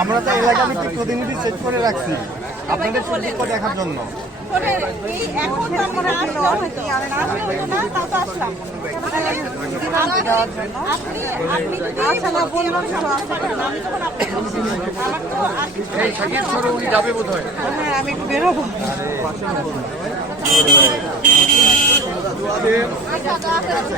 আমরা তো এলাকা ভিত্তিক প্রতিনিধি সেট করে রাখছি। আপনাদের সুযোগ দেখার জন্য। হ্যাঁ আমি একটু বেরোবো।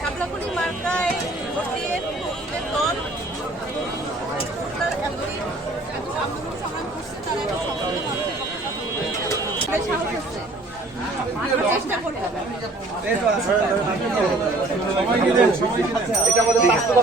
কাবলাকুড়ি মার্কায় ভোটের এত আন্দোলন সংগ্রাম করছে তারা এত সফল মানুষের পক্ষে কথা। আমরা চেষ্টা করব। এটা আমাদের বাস্তবা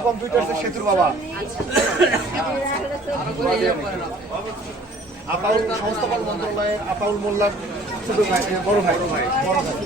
বাবা আপাউল সংস্থাপন মন্ত্রণালয়ের আপাউল মোল্লার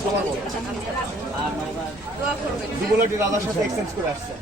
তোমার বড় দুবলাটি রাজার সাথে এক্সচেঞ্জ করে আসছে